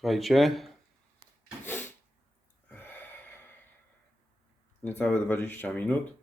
Słuchajcie. Niecałe 20 minut.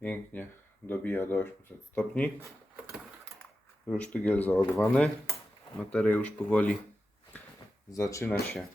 Pięknie dobija do 800 stopni. Już tygiel załadowany. Materia już powoli zaczyna się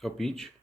topić.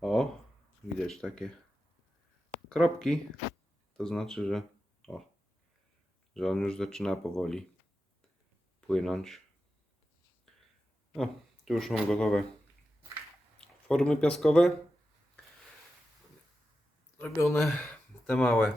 O, widać takie kropki. To znaczy, że o, że on już zaczyna powoli płynąć. O, tu już mam gotowe formy piaskowe. Robione te małe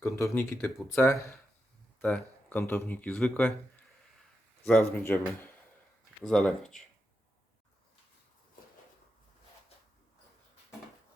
kątowniki typu C, te kątowniki zwykłe. Zaraz będziemy zalewać.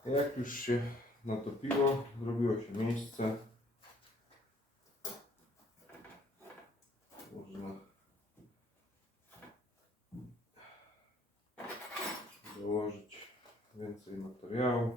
Jak już się natopiło, zrobiło się miejsce. Można dołożyć więcej materiału.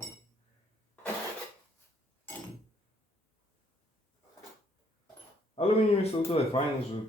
Aluminium jest o tyle fajne, że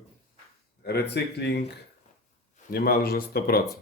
recykling niemalże 100%.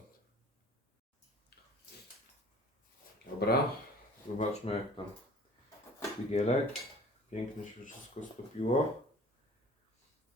Dobra, zobaczmy jak tam figielek. Pięknie się wszystko stopiło.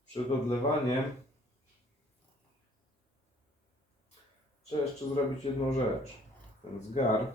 Przed odlewaniem trzeba jeszcze zrobić jedną rzecz. Ten zgar,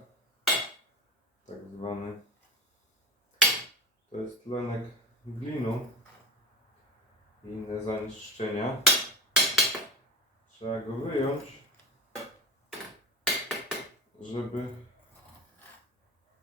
tak zwany, to jest tlenek glinu i inne zanieczyszczenia. Trzeba go wyjąć, żeby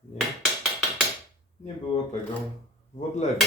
nie, nie było tego w odlewie.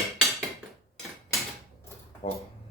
O.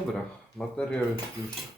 Dobra, materiał jest już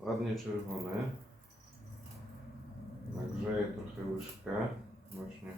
ładnie czerwony. Nagrzeję trochę łyżkę właśnie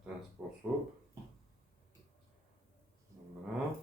w ten sposób. Dobra.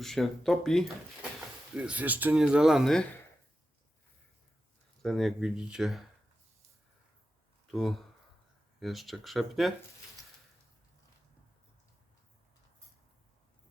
Już się topi. Jest jeszcze nie zalany. Ten jak widzicie tu jeszcze krzepnie.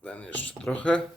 Ten jeszcze trochę.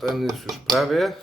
Ten jest już prawie.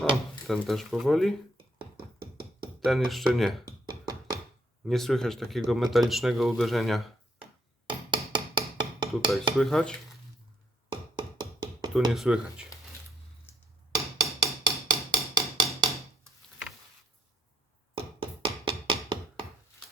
No, ten też powoli. Ten jeszcze nie. Nie słychać takiego metalicznego uderzenia. Tutaj słychać. Tu nie słychać.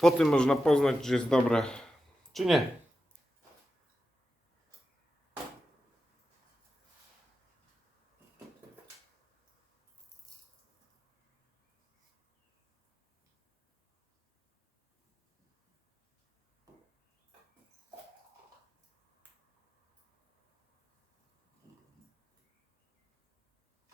Po tym można poznać, czy jest dobre, czy nie.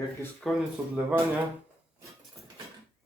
Jak jest koniec odlewania,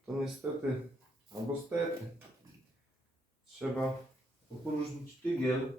to niestety, albo stety, trzeba opróżnić tygiel,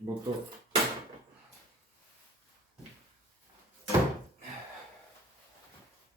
bo to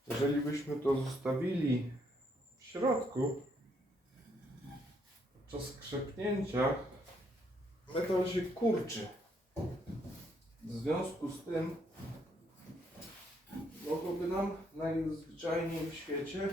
jeżeli byśmy to zostawili w środku podczas krzepnięcia metal się kurczy. W związku z tym mogłoby nam najzwyczajniej w świecie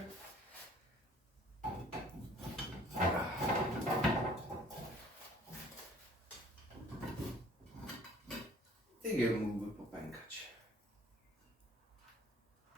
tygiel mógłby popękać.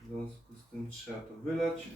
W związku z tym trzeba to wylać.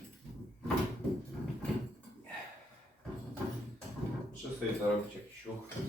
Muszę sobie zarobić jakiś uchwyt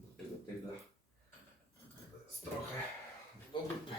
do tego tygla. To jest trochę do dupy.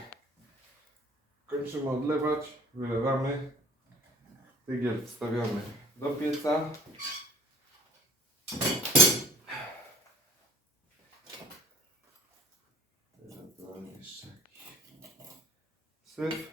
Kończymy odlewać, wylewamy. Tygiel wstawiamy do pieca. Ewentualnie jeszcze jakiś syf.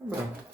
Dobra.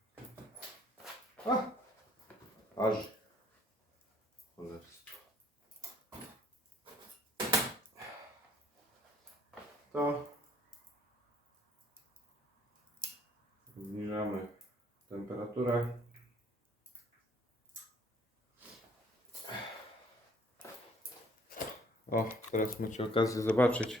O, teraz macie okazję zobaczyć,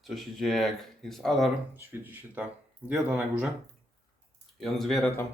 co się dzieje, jak jest alarm. Świeci się ta dioda na górze i on zbiera tam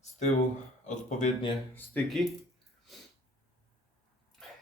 z tyłu odpowiednie styki.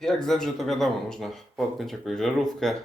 Jak zewrze, to wiadomo, można podpiąć jakąś żarówkę,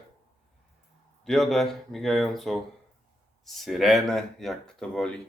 diodę migającą, syrenę, jak kto woli.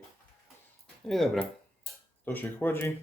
I dobra, to się chłodzi.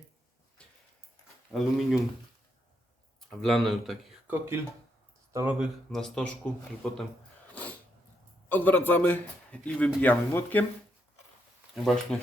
Aluminium wlane do takich kokil stalowych na stożku i potem odwracamy i wybijamy młotkiem. Właśnie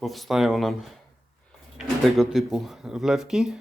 powstają nam tego typu wlewki.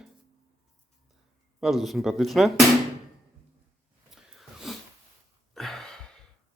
Bardzo sympatyczne.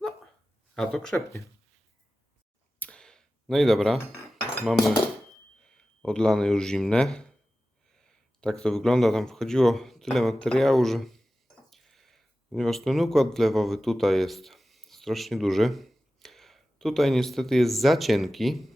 No, a to krzepnie. No i dobra, mamy odlane już zimne. Tak to wygląda. Tam wchodziło tyle materiału, że ponieważ ten układ wlewowy tutaj jest strasznie duży. Tutaj niestety jest za cienki.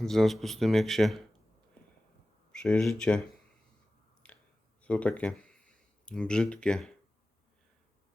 W związku z tym, jak się przejrzycie, są takie brzydkie,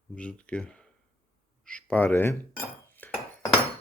brzydkie szpary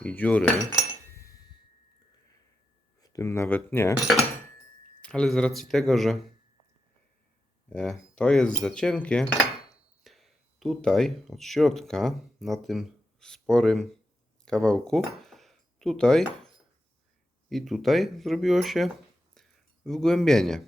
i dziury. W tym nawet nie. Ale z racji tego, że to jest za cienkie, tutaj od środka, na tym sporym kawałku, tutaj i tutaj zrobiło się wgłębienie.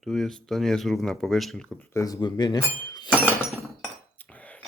Tu jest, to nie jest równa powierzchnia, tylko tutaj jest zgłębienie.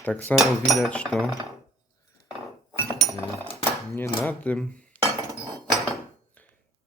Tak samo widać to e, nie na tym,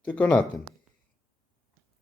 tylko na tym.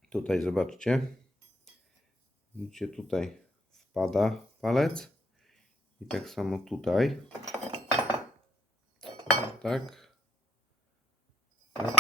Tutaj zobaczcie. Widzicie, tutaj wpada palec. I tak samo tutaj. Tak. Tak.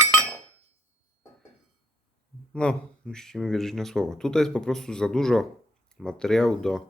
No, musicie mi wierzyć na słowo. Tutaj jest po prostu za dużo materiału do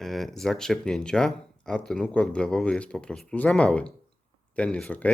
e, zakrzepnięcia, a ten układ wlewowy jest po prostu za mały. Ten jest ok,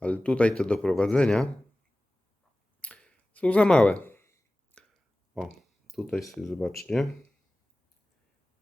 ale tutaj te doprowadzenia są za małe. Tutaj sobie zobaczcie.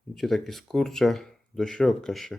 Widzicie, takie skurcze do środka się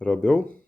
robią.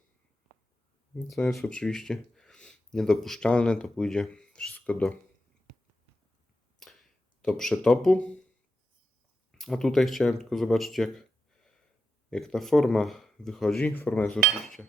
Co jest oczywiście niedopuszczalne, to pójdzie wszystko do, do przetopu. A tutaj chciałem tylko zobaczyć, jak, jak ta forma wychodzi. Forma jest oczywiście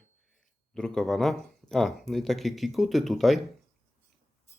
drukowana. A, no i takie kikuty tutaj.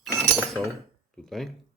To są tutaj.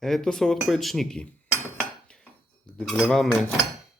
E, To są odpowietrzniki. Gdy wlewamy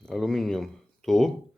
aluminium tu,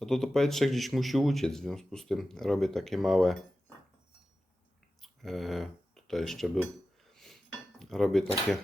no to to powietrze gdzieś musi uciec. W związku z tym robię takie małe. E, tutaj jeszcze był. Robię takie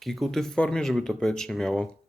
kikuty w formie, żeby to powietrze miało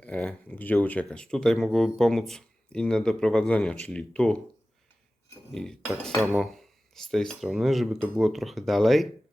e, gdzie uciekać. Tutaj mogłoby pomóc inne doprowadzenia, czyli tu i tak samo z tej strony, żeby to było trochę dalej.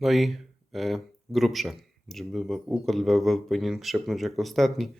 No i e, grubsze, żeby układ lewowy powinien krzepnąć jako ostatni.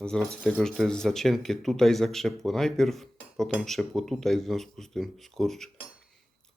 Z racji tego, że to jest za cienkie, tutaj zakrzepło najpierw, potem krzepło tutaj, w związku z tym skurcz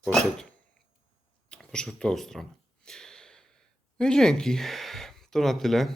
poszedł, poszedł w tą stronę. No i dzięki. To na tyle.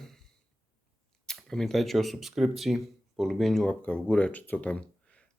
Pamiętajcie o subskrypcji, polubieniu, łapka w górę, czy co tam,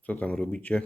co tam robicie.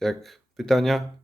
Jak pytania,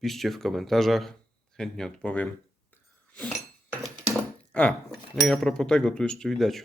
piszcie w komentarzach, chętnie odpowiem. A, no i a propos tego, tu jeszcze widać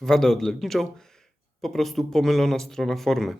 wadę odlewniczą, po prostu pomylona strona formy.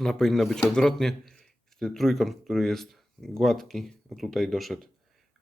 Ona powinna być odwrotnie. Wtedy trójkąt, który jest gładki, a tutaj doszedł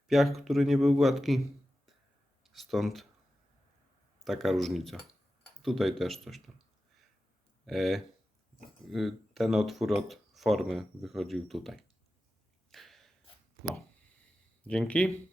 piach, który nie był gładki. Stąd taka różnica. Tutaj też coś tam. E, y, ten otwór od formy wychodził tutaj. No. Dzięki.